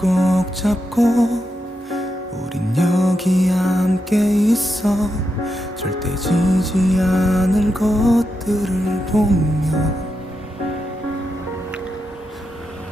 꼭 잡고 우린 여기 함께 있어. 절대 지지 않을 것들을 보며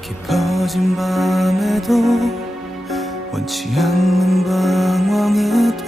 깊어진 밤에도 원치 않는 방황에도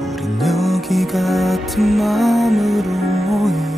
우린 여기 같은 마음으로 모여.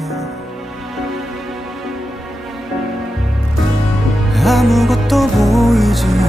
아무것도 보이지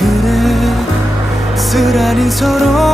그래 쓰라린 서로